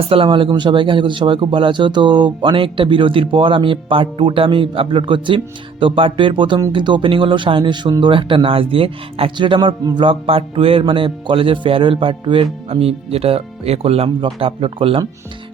আসসালামু আলাইকুম সবাইকে, আশা করছি সবাই খুব ভালো আছো। তো অনেকটা বিরতির পর আমি পার্ট টুটা আমি আপলোড করছি। তো পার্ট টু এর প্রথম কিন্তু ওপেনিং হলো সায়নের সুন্দর একটা নাচ দিয়ে। অ্যাকচুয়ালি এটা আমার ব্লগ পার্ট টু এর মানে কলেজের ফেয়ারওয়েল পার্ট টু এর আমি যেটা এ করলাম ব্লগটা আপলোড করলাম,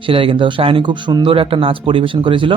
সেটাই কিন্তু। সায়নী খুব সুন্দর একটা নাচ পরিবেশন করেছিল,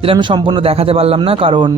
যেটা আমি সম্পূর্ণ দেখাতে পারলাম না, কারণ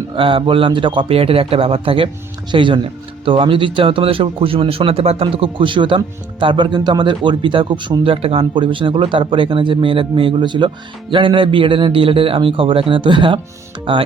বললাম যেটা কপিরাইটের একটা ব্যাপার থাকে, সেই জন্যে। তো আমি যদি তোমাদের সব খুশি মানে শোনাতে পারতাম তো খুব খুশি হতাম। তারপর কিন্তু আমাদের অর্পিতার খুব সুন্দর একটা গান পরিবেশনা করল। তারপরে এখানে যে মেয়েরা, মেয়েগুলো ছিল, জানি না বিএড না ডিএলএড এর আমি খবর রাখি না তো।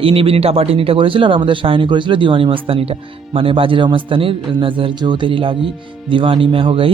ইনি বিনি টাপাটিনিটা করেছিল আর আমাদের সায়নী করেছিল দিওয়ানি মাস্তানিটা। মানে বাজিরাও মাস্তানির নজর জো তেরি লাগি, দিওয়ানি মে হো গাই।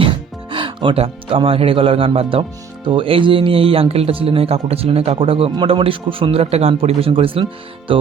ওটা, তো আমার হেডে গলার গান বাদ দাও। তো এই যে নিয়ে এই আঙ্কেলটা ছিলেন, এই কাকুটা ছিলেন, এই কাকুটা মোটামুটি খুব সুন্দর একটা গান পরিবেশন করেছিলেন। তো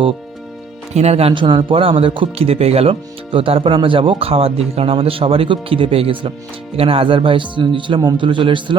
এনার গান শোনার পর আমাদের খুব খিদে পেয়ে গেল। তো তারপর আমরা যাব খাওয়ার দিকে, কারণ আমাদের সবারই খুব খিদে পেয়ে গেছিল। এখানে আজার ভাই ছিল মমতুলু চলে এসেছিল।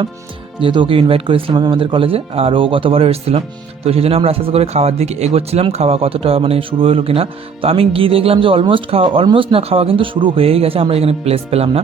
যেহেতু ওকে ইনভাইট করেছিলাম আমি আমাদের কলেজে আর ও গতবারও এসেছিল। তো সেই জন্য আমরা আস্তে আস্তে করে খাওয়ার দিকে এগোচ্ছিলাম। খাওয়া কতটা মানে শুরু হলো কিনা। তো আমি গিয়ে দেখলাম যে অলমোস্ট খাওয়া অলমোস্ট না, খাওয়া কিন্তু শুরু হয়েই গেছে। আমরা এখানে প্লেস পেলাম না।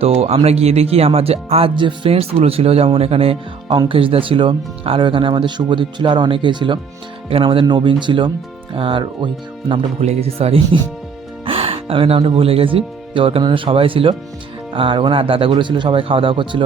তো আমরা গিয়ে দেখি আমার যে আজ যে ফ্রেন্ডসগুলো ছিল, যেমন এখানে অঙ্কেশ দা ছিল, আরও এখানে আমাদের শুভদীপ ছিল আর অনেকেই ছিল। এখানে আমাদের নবীন ছিল। আর ওই নামটা ভুলে গেছি সরি আমি নামটা ভুলে গেছি। যে ওর কারণে সবাই ছিল। আর ওখানে আর দাদাগুলো ছিল, সবাই খাওয়া দাওয়া করছিল।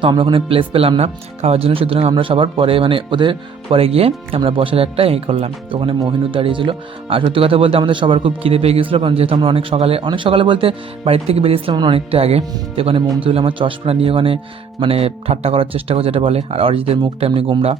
তো আমরা ওখানে প্লেস পেলাম না। খাওয়ার জন্য সুতরাং আমরা সবার পরে মানে ওদের পরে গিয়ে আমরা বসার একটা এই করলাম। তো ওখানে মহিনুর দাঁড়িয়েছিল। আর সত্যি কথা বলতে আমাদের সবার খুব খিদে পেয়ে গেছিল, কারণ যেহেতু আমরা অনেক সকালে অনেক সকালে বলতে বাড়ির থেকে বেরিয়েছিলাম আমরা অনেকটা আগে। তো ওখানে মমতুল আমার চশমা নিয়ে ওখানে মানে ঠাট্টা করার চেষ্টা করছে, যেটা বলে। আর অরিজিতের মুখটা এমনি গোমড়া,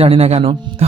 জানি না কেন। তো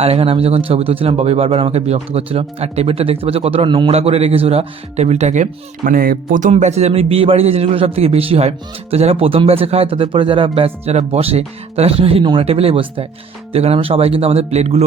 আর এখানে আমি যখন ছবি তুলছিলাম, ববি বারবার আমাকে বিরক্ত করছিল। আর টেবিলটা দেখতে পাচ্ছ কতটা নোংরা করে রেখেছে ওরা টেবিলটাকে। মানে প্রথম ব্যাচে যেমনি বিয়ে বাড়িতে জিনিসগুলো সব থেকে বেশি হয়, তো যারা প্রথম ব্যাচে খায়, তাদের পরে যারা ব্যাচ, যারা বসে, তারা এই নোংরা টেবিলেই বসতে হয় তো এখানে আমরা সবাই কিন্তু আমাদের প্লেটগুলো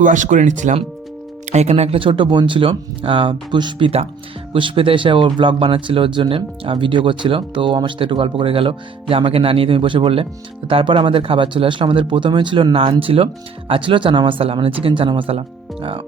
ওয়াশ করে নিচ্ছিলাম। এখানে একটা ছোট্ট বোন ছিল পুষ্পিতা। পুষ্পিতা এসে ওর ব্লগ বানাচ্ছিল ওর জন্য ভিডিও করছিল। তো আমার সাথে একটু গল্প করে গেল যে আমাকে না নিয়ে তুমি বসে পড়লে। তো তারপর আমাদের খাবার চলে আসলো। আমাদের প্রথমে ছিল নান ছিল, আর ছিল চানা মশলা মানে chicken chana masala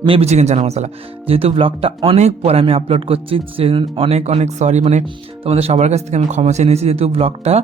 maybe chicken chana masala. যেহেতু ব্লগটা অনেক পর আমি আপলোড করছি অনেক অনেক সরি মানে তোমাদের সবার কাছ থেকে আমি ক্ষমা চেয়ে নিয়েছি। যেহেতু ব্লগটা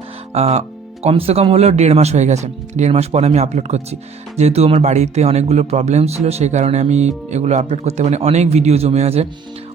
কমসে কম হলেও দেড় মাস হয়ে গেছে। দেড় মাস পর আমি আপলোড করছি। যেহেতু আমার বাড়িতে অনেকগুলো প্রবলেম ছিল, সেই কারণে আমি এগুলো আপলোড করতে পারি অনেক ভিডিও জমে আছে।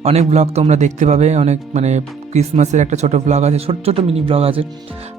অনেক ব্লগ তোমরা দেখতে পাবে। অনেক মানে ক্রিসমাসের একটা ছোট ব্লগ আছে, ছোট ছোট মিনি ব্লগ আছে।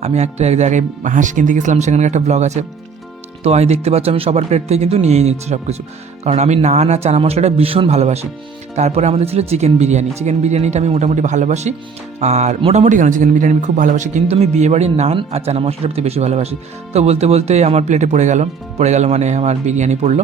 আমি একটা এক জায়গায় হাঁস কিনতে গেছিলাম, সেখানে একটা ব্লগ আছে। তো আমি দেখতে পাচ্ছ, আমি সবার প্লেট থেকে কিন্তু নিয়েই নিচ্ছি সব কিছু কারণ আমি নান আর চানা মশলাটা ভীষণ ভালোবাসি। তারপরে আমাদের ছিল চিকেন বিরিয়ানি। চিকেন বিরিয়ানিটা আমি মোটামুটি ভালোবাসি। আর মোটামুটি কেন চিকেন বিরিয়ানি আমি খুব ভালোবাসি? কিন্তু আমি বিয়েবাড়ির নান আর চানা মশলাটা বেশি ভালোবাসি। তো বলতে বলতে আমার প্লেটে পড়ে গেল। পড়ে গেল মানে আমার বিরিয়ানি পড়ল।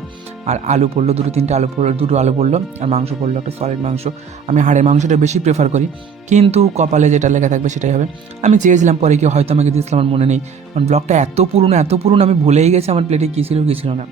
আর আলু পড়ল, দুটো তিনটে আলু পড়ল, দুটো আলু পড়ল, আর মাংস পড়ল, একটা সলিড মাংস। আমি হাড়ের মাংসটা বেশি প্রেফার করি। কিন্তু কপালে যেটা লেখা থাকবে সেটাই হবে। আমি চেয়েছিলাম পরে কি হয়তো আমাকে দিয়েছিলাম আমার মনে নেই। কারণ ব্লগটা এত পুরনো এত পুরনো, আমি ভুলেই গেছি, আমার প্লেটে কী ছিল কী ছিল না।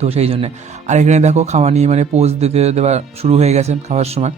তো সেই জন্যে। আর এখানে দেখো, খাওয়া নিয়ে মানে পোজ দিতে দেওয়া শুরু হয়ে গেছে খাওয়ার সময়।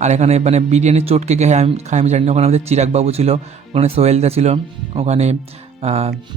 আর এখানে মানে বিরিয়ানির চটকে খাই আমি খাই, আমি জানি না, ওখানে আমাদের চিরাগবাবু ছিল, ওখানে সোহেলদা ছিল, ওখানে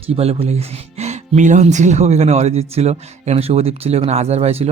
কী বলে ভুলে গেছি। মিলন ছিল, এখানে অরিজিৎ ছিল, এখানে শুভদীপ ছিল, এখানে আজার ভাই ছিল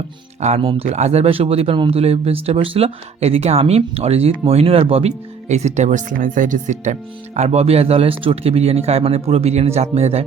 আর মমতুল। আজার ভাই, শুভদীপ আর মমতুল এই বেঞ্চটা বসছিল। এদিকে আমি, অরিজিৎ, মহিনুর আর ববি এই সিটটায় বসছিলাম, এই সাইডের সিটটায় আর ববি অ্যাজ অলওয়েজ চটকে বিরিয়ানি খায় মানে পুরো বিরিয়ানি জাত মেরে দেয়।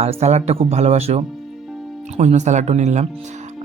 আর স্যালাডটা খুব ভালোবাসে ওই জন্য স্যালাডও নিলাম।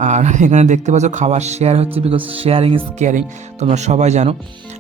আর এখানে দেখতে পাচ্ছ, খাবার শেয়ার হচ্ছে বিকজ শেয়ারিং ইজ কেয়ারিং তোমরা সবাই জানো।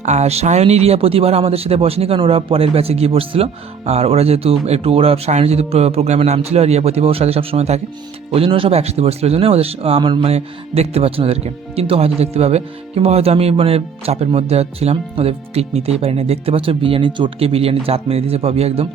আর সায়নী রিয়া প্রতিবার আমাদের সাথে বসেনি কারণ ওরা পরের ব্যাচে গিয়ে বসছিল। আর ওরা যেহেতু একটু, ওরা সায়নী যেহেতু প্রোগ্রামের নাম ছিল রিয়া প্রতিভা ওর সাথে সবসময় থাকে, ওই জন্য ওরা সব একসাথে বসছিল, ওই জন্য ওদের আমার মানে দেখতে পাচ্ছ না ওদেরকে। কিন্তু হয়তো দেখতে পাবে, কিংবা হয়তো আমি মানে চাপের মধ্যে ছিলাম, ওদের ক্লিক নিতেই পারি না দেখতে পাচ্ছ বিরিয়ানি চটকে বিরিয়ানি জাত মেরে দিয়েছে পাবি একদম।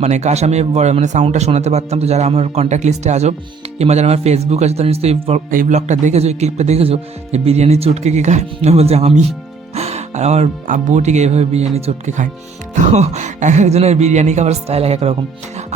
মানে কাশ আমি মানে সাউন্ডটা শোনাতে পারতাম তো, যারা আমার কন্ট্যাক্ট লিস্টে আছো, কিংবা যারা আমার ফেসবুক আছে, তারা নিশ্চয়ই এই ব্লগটা দেখেছ, এই ক্লিপটা দেখেছ, যে বিরিয়ানি চটকে কে খায়? বলছে আমি। আর আমার আব্বুও ঠিক এইভাবে বিরিয়ানি চটকে খায়। তো এক একজনের বিরিয়ানি খাবার স্টাইল এক এক রকম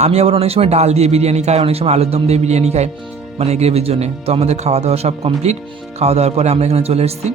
আমি আবার অনেক সময় ডাল দিয়ে বিরিয়ানি খাই, অনেক সময় আলুর দম দিয়ে বিরিয়ানি খাই মানে গ্রেভির জন্য। তো আমাদের খাওয়া দাওয়া সব কমপ্লিট খাওয়া দাওয়ার পরে আমরা এখানে চলে এসেছি।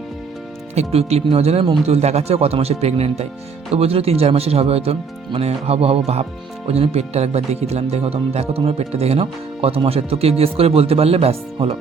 একটু ক্লিপ নেওয়ার জন্য মমতুল দেখাচ্ছে কত মাসে প্রেগনেন্ট তাই। তো বলছিল তিন চার মাসের হবে হয়তো মানে হব হব ভাব। ওই জন্য পেটটা একবার দেখিয়ে দিলাম। দেখো তোমরা দেখো তোমরা পেটটা দেখে নাও কত মাসের। তো কেউ গেস করে বলতে পারলে ব্যাস হলো।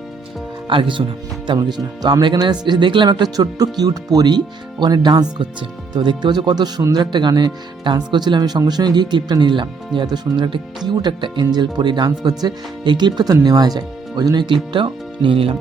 আর কিছু না, তেমন কিছু না। তো আমরা এখানে এসে দেখলাম একটা ছোট্ট কিউট পরি, ওখানে ডান্স করছে। তো দেখতে পাচ্ছ কত সুন্দর একটা গানে ডান্স করছিল। আমি সঙ্গে সঙ্গে গিয়ে ক্লিপটা নিলাম। যে এত সুন্দর একটা কিউট একটা এঞ্জেল পরি ডান্স করছে। এই ক্লিপটা তো নেওয়া যায়। ওই জন্য এই ক্লিপটাও নিয়ে নিলাম।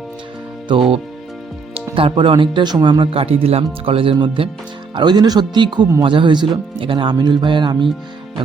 তো তারপরে অনেকটা সময় আমরা কাটিয়ে দিলাম কলেজের মধ্যে। আর ওই দিনটা সত্যিই খুব মজা হয়েছিল। এখানে আমিনুল ভাই আর আমি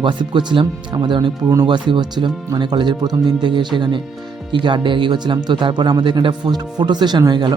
গসিপ করছিলাম, আমাদের অনেক পুরনো গসিপ হচ্ছিল মানে কলেজের প্রথম দিন থেকে সেখানে কী কী আড্ডা কি করছিলাম, তো তারপরে আমাদের এখানে একটা ফটো সেশন হয়ে গেল।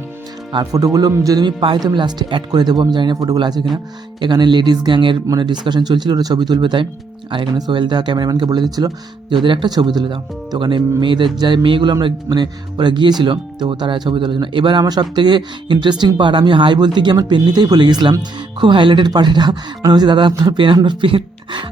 আর ফটোগুলো যদি আমি পাই তো আমি লাস্টে অ্যাড করে দেবো, আমি জানি না ফটোগুলো আছে কিনা। এখানে লেডিস গ্যাংয়ের মানে ডিসকাশন চলছিল, ওরা ছবি তুলবে তাই। আর এখানে সোহেল দা ক্যামেরাম্যানকে বলে দিচ্ছিল যে ওদের একটা ছবি তুলে দাও। তো ওখানে মেয়েদের যা মেয়েগুলো আমরা মানে ওরা গিয়েছিল, তো তারা ছবি জন্য। এবার আমার সব থেকে ইন্টারেস্টিং পার্ট আমি হাই বলতে গিয়ে আমার পেন নিতেই ভুলে গেছিলাম। খুব হাইলাইটেড পার্ট এটা। মানে হচ্ছে দাদা, আপনার পেন আপনার পেন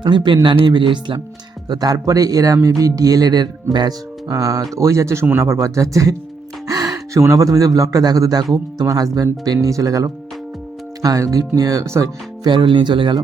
আমি পেন না নিয়ে বেরিয়ে এসেছিলাম। তো তারপরে এরা মেবি ডিএলএড এর ব্যাচ ওই যাচ্ছে সুমনাফার পর যাচ্ছে। সুমনাফা তুমি যে ব্লগটা দেখো তো দেখো, তোমার হাজব্যান্ড পেন নিয়ে চলে গেল। গিফট নিয়ে সরি ফেয়ারওয়েল নিয়ে চলে গেল।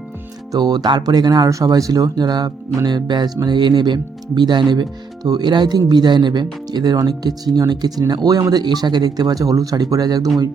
তো তারপরে এখানে আরও সবাই ছিল যারা মানে ব্যাচ মানে এ নেবে, বিদায় নেবে। তো এরা আই থিঙ্ক বিদায় নেবে। এদের অনেককে চিনি অনেককে চিনি না। ওই আমাদের এশাকে দেখতে পাচ্ছে, হলুদ শাড়ি পরে আছে, একদম ওই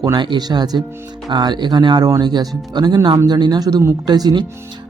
কোনায় এশা আছে। আর এখানে আরও অনেকে আছে। অনেকের নাম জানি না, শুধু মুখটাই চিনি।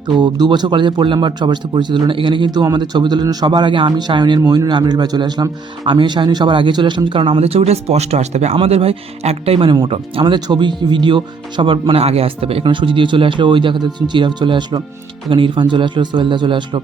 তো দু বছর কলেজে পড়লাম বাট সবার সাথে পরিচিত হলো না। এখানে কিন্তু আমাদের ছবি তোলার জন্য সবার আগে আমি সায়নের মহিনুর আমিরুল ভাই চলে আসলাম। আমি সায়নী সবার আগে চলে আসলাম কারণ আমাদের ছবিটা স্পষ্ট আসতে হবে। আমাদের ভাই একটাই মানে মোটো। আমাদের ছবি ভিডিও সবার মানে আগে আসতে হবে। এখানে সুজি দিয়ে চলে আসলো, ওই দেখা দেখাতে চিরাগ চলে আসলো, এখানে ইরফান চলে আসলো, সোহেলদা চলে আসলো।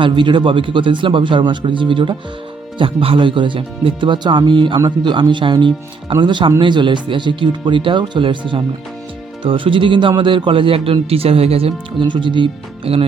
আর ভিডিওটা ববিকে করতে দিয়েছিলাম, ববি সর্বনাশ করে দিয়েছি ভিডিওটা। যাক, ভালোই করেছে। দেখতে পাচ্ছ আমি, আমরা কিন্তু, আমি সায়নী, আমরা কিন্তু সামনেই চলে এসেছি। সেই কিউট পরিটাও চলে এসেছে সামনে। তো সুজিদি কিন্তু আমাদের কলেজে একজন টিচার হয়ে গেছে। ওই জন্য সুজিদি এখানে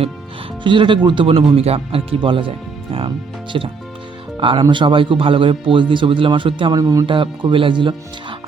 সুজিদির একটা গুরুত্বপূর্ণ ভূমিকা আর কি বলা যায়। সেটা। আর আমরা সবাই খুব ভালো করে পোজ দিয়ে ছবি তুলাম আর সত্যি আমার মোমেন্টটা খুবই লাগছিল।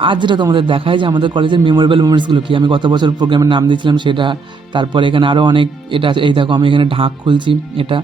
আজ যেটা তোমাদের দেখায় যে আমাদের কলেজের মেমোরেবল মোমেন্টসগুলো কি? আমি গত বছর প্রোগ্রামের নাম দিয়েছিলাম সেটা। তারপরে এখানে আরও অনেক এটা এই দেখো, আমি এখানে ঢাক খুলছি এটা।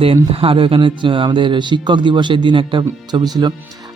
দেন আরও এখানে আমাদের শিক্ষক দিবসের দিন একটা ছবি ছিল।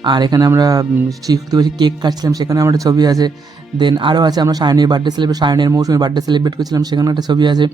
আর এখানে আমরা শিক্ষক দিবসে কেক কাটছিলাম, সেখানে আমার একটা ছবি আছে। দেন আরও আছে, আমরা সায়নের বার্থডে সেলিব্রেট সায়নের মৌসুমের বার্থডে সেলিব্রেট করছিলাম, সেখানে একটা ছবি আছে।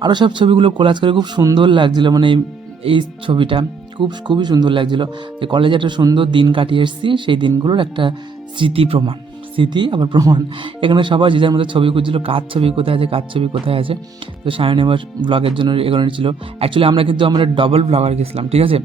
আরও সব ছবিগুলো কোলাজ করে খুব সুন্দর লাগছিল মানে এই- ছবিটা খুব, খুবই সুন্দর লাগছিল। যে কলেজে একটা সুন্দর দিন কাটিয়ে এসেছি, সেই দিনগুলোর একটা স্মৃতি প্রমাণ, স্মৃতি আবার প্রমাণ। এখানে সবাই যে যার মধ্যে ছবি খুঁজছিল, কার ছবি কোথায় আছে, কার ছবি কোথায় আছে। তো সায়ন এবার ব্লগের জন্য এগোনো ছিল অ্যাকচুয়ালি আমরা কিন্তু আমরা ডবল ব্লগার গেছিলাম, ঠিক আছে?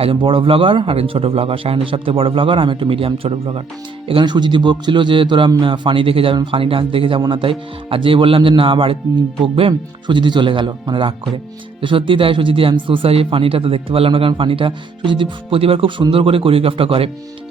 একজন বড় ব্লগার আর একজন ছোটো ব্লগার সায়নের সবথেকে বড় ব্লগার আমি একটু মিডিয়াম ছোটো ব্লগার এখানে সুচিতি বকছিল যে, তোরা ফানি দেখে যাবেন ফানি ডান্স দেখে যাব না তাই? আর যেই বললাম যে, না বাড়ি বকবে সুচিতি চলে গেল মানে রাগ করে। তো সত্যি তাই সুচিতি আমি সুসারি ফানিটা তো দেখতে পারলাম না, কারণ ফানিটা সুচিতি প্রতিবার খুব সুন্দর করে কোরিওগ্রাফটা করে।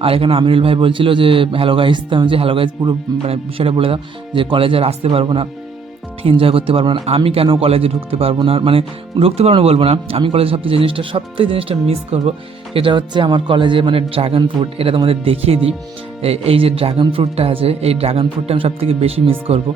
আর এখানে আমিরুল ভাই বলছিল যে হ্যালো গাইজ তো আমি যে হ্যালো গাইজ পুরো মানে বিষয়টা বলে দাও, যে কলেজে আর আসতে পারব না। এনজয় করতে পারব না। আমি কেন কলেজে ঢুকতে পারব না? মানে ঢুকতে পারব না বলব না। আমি কলেজে সবথেকে জিনিসটা সবথেকে জিনিসটা মিস করব, সেটা হচ্ছে আমার কলেজে মানে ড্রাগন ফ্রুট এটা তোমাদের দেখিয়ে দিই। এই- যে ড্রাগন ফ্রুটটা আছে, এই ড্রাগন ফ্রুটটা আমি সবথেকে বেশি মিস করব।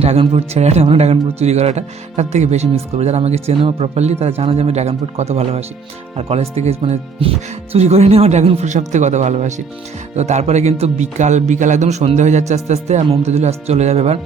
ড্রাগন ফ্রুট ছেড়াটা আমার ড্রাগন ফ্রুট চুরি করাটা সব থেকে বেশি মিস করব। যারা আমাকে চেনো প্রপারলি তারা জানো যে আমি ড্রাগন ফ্রুট কত ভালোবাসি। আর কলেজ থেকে মানে চুরি করে নেওয়া ড্রাগন ফ্রুট সব থেকে কত ভালোবাসি। তো তারপরে কিন্তু বিকাল বিকাল একদম সন্ধে হয়ে যাচ্ছে আস্তে আস্তে, আর মমতাজুল আস্তে চলে যাবে এবার।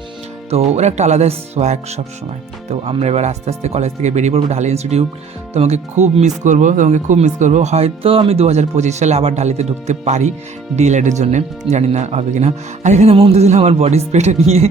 তো ওরা একটা আলাদা সোয়াগ সব সময় তো আমরা এবার আস্তে আস্তে কলেজ থেকে বেরিয়ে পড়ব ঢালি ইনস্টিটিউট তোমাকে খুব মিস করব, তোমাকে খুব মিস করব। হয়তো আমি দু হাজার পঁচিশ সালে আবার ঢালিতে ঢুকতে পারি ডিএলএডের জন্য, জানি না হবে কিনা। আর এখানে মন্দির আমার বডি স্প্রেটা নিয়ে,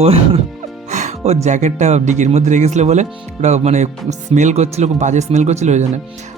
ওর ওর জ্যাকেটটা ডিকির মধ্যে রেখেছিলো বলে ওটা মানে স্মেল করছিল, খুব বাজে স্মেল করছিল ওই জন্য।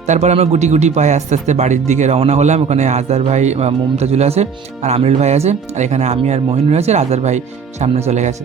তারপর আমরা গুটি গুটি পায়ে আস্তে আস্তে বাড়ির দিকে রওনা হলাম। ওখানে আজার ভাই মমতাজুল আছে আর আমিরুল ভাই আছে। আর এখানে আমি আর মহিনুর আছে আর আজার ভাই সামনে চলে গেছে।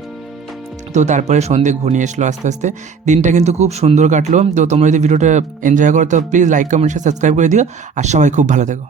তো তারপরে সন্ধে ঘনিয়ে এসলো আস্তে আস্তে। দিনটা কিন্তু খুব সুন্দর কাটলো। তো তোমরা যদি ভিডিওটা এনজয় করো, তো প্লিজ লাইক কমেন্ট সাবস্ক্রাইব করে দিও। আর সবাই খুব ভালো থেকো।